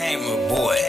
Gamer boy.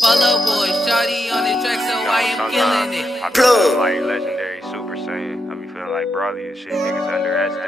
Follow boy, shawty on the track, so I am killing it. I be feeling like legendary Super Saiyan. I be feeling like Broly and shit. Niggas underestimate me.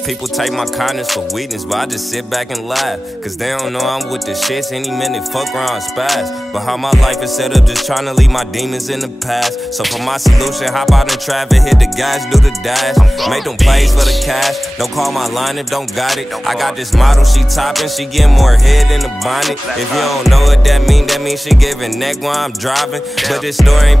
People take my kindness for weakness, but I just sit back and laugh. Cause they don't know I'm with the shits. Any minute, fuck around, spaz. But how my life is set up, just trying to leave my demons in the past. So for my solution, hop out in traffic, hit the gas, do the dash. Make them plays for the cash. Don't call my line if don't got it. I got this model, she topping, she get more head in the bonnet. If you don't know what that mean, that mean she giving neck while I'm driving. But this story ain't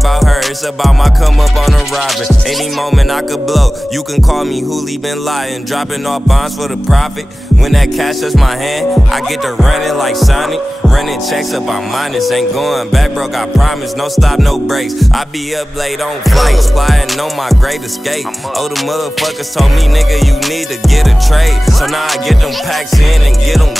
about her, it's about my come up on a robin. Any moment I could blow, you can call me Hulie been lying, dropping off bonds for the profit. When that cash touch my hand, I get to running like Sonic. Running checks up on minus, ain't going back, broke, I promise. No stop, no brakes. I be up late on flights, flying on my great escape. Oh, the motherfuckers told me, nigga, you need to get a trade. So now I get them packs in and get them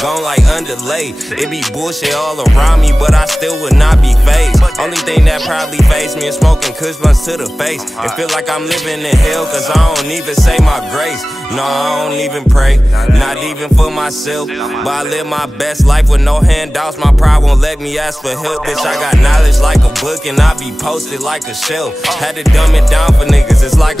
gone like underlay. It be bullshit all around me, but I still would not be phased. Only thing that probably phased me is smoking kush blunts to the face. It feel like I'm living in hell, cause I don't even say my grace. No, I don't even pray, not even for myself. But I live my best life with no handouts. My pride won't let me ask for help. Bitch, I got knowledge like a book and I be posted like a shelf. Had to dumb it down for niggas, it's like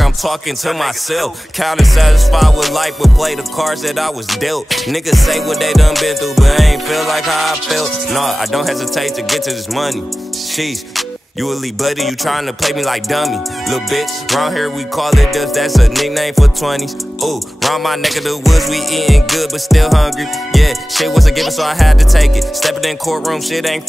I'm talking to myself. Counted satisfied with life, but play the cards that I was dealt. Niggas say what they done been through, but I ain't feel like how I felt. No, I don't hesitate to get to this money. Sheesh. You a lead buddy, you tryna play me like dummy. Little bitch, round here we call it dust, that's a nickname for 20s. Ooh, round my neck of the woods, we eating good but still hungry. Yeah, shit was a given, so I had to take it. Stepping in courtroom, shit ain't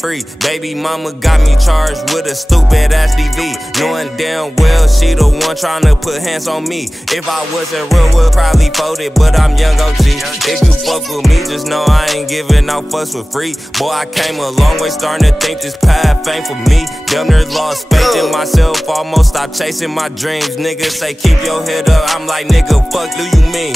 free. Baby mama got me charged with a stupid ass DV. Knowing damn well she the one tryna put hands on me. If I wasn't real, would probably fold it, but I'm young OG. If you fuck with me, just know I ain't giving out fucks for free. Boy, I came a long way, starting to think this path ain't for me. Damn lost faith in myself, almost stopped chasing my dreams. Niggas say keep your head up, I'm like nigga, fuck do you mean?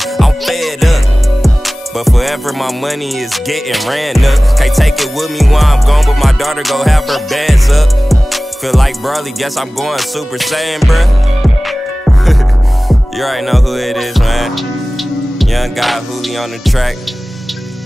I'm fed up. But forever my money is getting ran up. Can't take it with me while I'm gone, but my daughter go have her beds up. Feel like Broly, guess I'm going Super Saiyan, bruh. you already know who it is, man. Young guy Hulie on the track.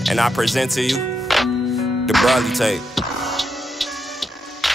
And I present to you the Broly tape.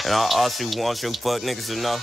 And I also want you fuck niggas to know.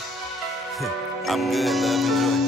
I'm good, loving